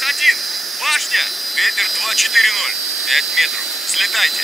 Мемфис-1! Башня! Ветер 240. 5 метров. Слетайте.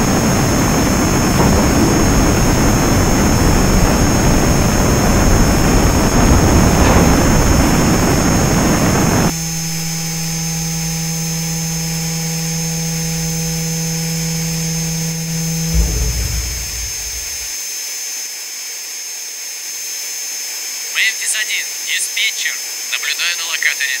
Мемфис-1, диспетчер. Наблюдаю на локаторе.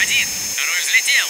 Один, второй взлетел.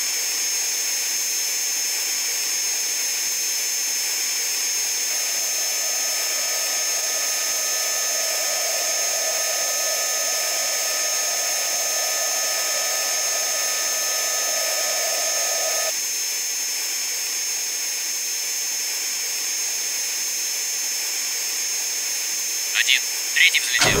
Один, третий взлетел.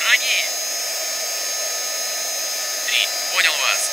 Враги! Три, понял вас.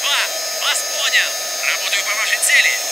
Два, вас понял. Работаю по вашей цели.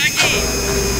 Враги,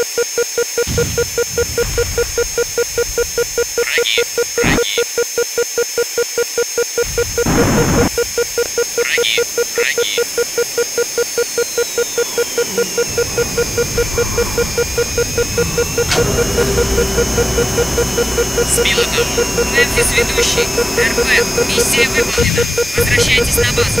Сбила того. Мемфис ведущий. РП. Миссия выполнена. Возвращайтесь на базу.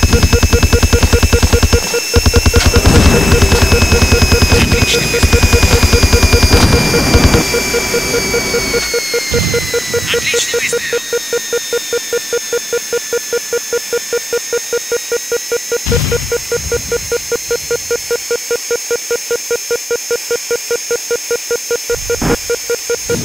Отличный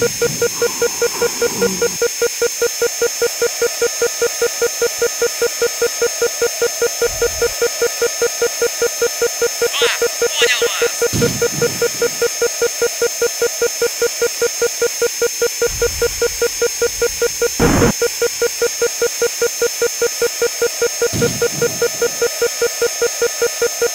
Thank you.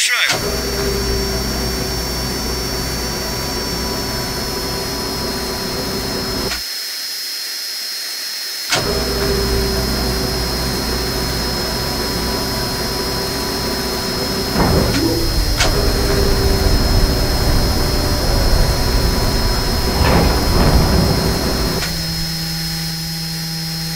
Разрешаю.